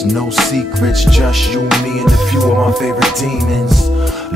no secrets, just you, me, and a few of my favorite demons.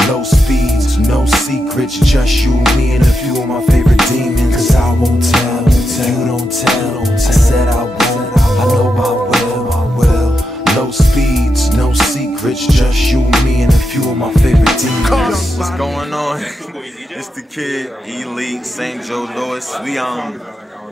Low speeds, no secrets, just you, me, and a few of my favorite demons. Cause I won't tell, you don't tell. I said I won't, I know I will, I will. Low speeds, no secrets, just you, me, and a few of my favorite demons. What's going on? it's the kid, Elite, St. Joe Louis. We um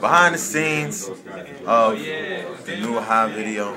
behind the scenes of the new high video.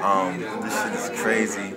Um, this shit is crazy.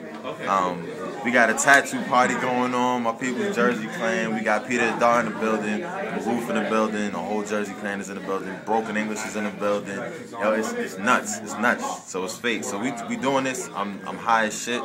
Um, we got a tattoo party going on. My people Jersey Clan. We got Peter Dar in the building, Roof in the building, the whole Jersey Clan is in the building. Brokn Englsh is in the building. Yo, it's, it's nuts. It's nuts. So it's fake. So we we doing this. I'm I'm high as shit.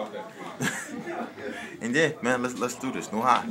and yeah, man, let's let's do this. New high.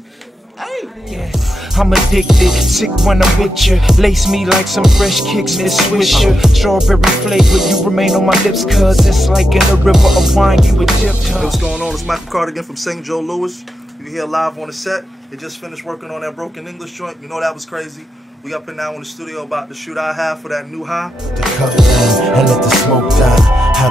Yes, I'm addicted, sick when I'm with you. Lace me like some fresh kicks, Miss Swisher. Strawberry flavor, you remain on my lips, cuz it's like in a river of wine, you a tip Hey, what's going on? It's Michael Cardigan from St. Joe Louis. You here live on the set. They just finished working on that Brokn Englsh joint. You know that was crazy. We up and now in the studio about to shoot our half for that new high.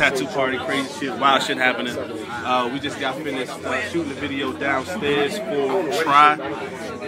Tattoo party, crazy shit, wild shit happening. Uh, we just got finished uh, shooting the video downstairs for Try.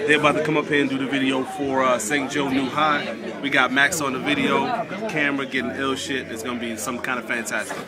They're about to come up here and do the video for uh, St. Joe New High. We got Max on the video, camera getting ill shit. It's gonna be some kind of fantastic.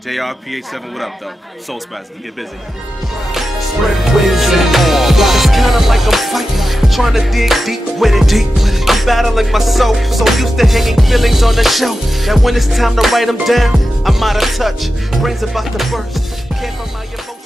JR PH7, what up though? Soul Spasm, get busy. Spread wings and kinda like I'm fighting, trying to dig deep with it. Deep with it. I'm battling my soul, so used to hanging feelings on the shelf that when it's time to write them down, I'm out of touch. Brains about to burst. Can't my emotions.